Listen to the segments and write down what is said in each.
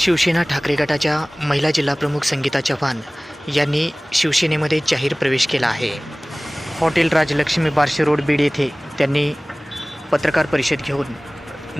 शिवसेना ठाकरे गटाच्या महिला जिल्हाप्रमुख संगीता चव्हाण यांनी शिवसेनेमध्ये जाहीर प्रवेश केला आहे. हॉटेल राजलक्ष्मी बारशे रोड बीड येथे त्यांनी पत्रकार परिषद घेऊन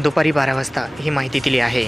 दुपारी बारा वाजता ही माहिती दिली आहे.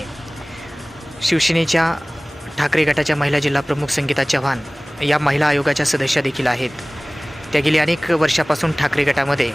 शिवसेनेच्या ठाकरे गटाच्या महिला जिल्हाप्रमुख संगीता चव्हाण या महिला आयोगाच्या सदस्या देखील आहेत. त्या गेली अनेक वर्षापासून ठाकरे गटामध्ये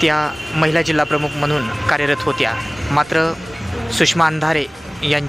त्या महिला जिल्हाप्रमुख म्हणून कार्यरत होत्या. मात्र सुषमा अंधारे यां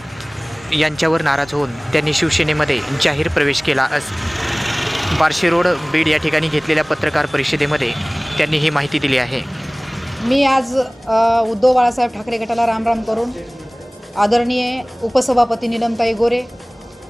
यांच्यावर नाराज होऊन त्यांनी शिवसेनेमध्ये जाहीर प्रवेश केला अस बार्शी रोड बीड या ठिकाणी घेतलेल्या पत्रकार परिषदेमध्ये त्यांनी ही माहिती दिली आहे. मी आज उद्धव बाळासाहेब ठाकरे गटाला रामराम करून आदरणीय उपसभापती निलमताई गोरे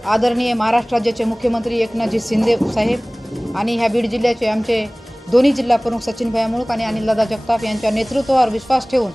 आदरणीय महाराष्ट्र राज्याचे मुख्यमंत्री एकनाथजी शिंदे साहेब आणि ह्या बीड जिल्ह्याचे आमचे दोन्ही जिल्हा प्रमुख सचिन मुळूक आणि अनिलदादा जगताप यांच्या नेतृत्वावर विश्वास ठेवून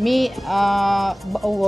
मी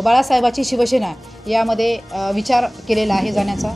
बाळासाहेबाची शिवसेना यामध्ये विचार केलेला आहे जाण्याचा.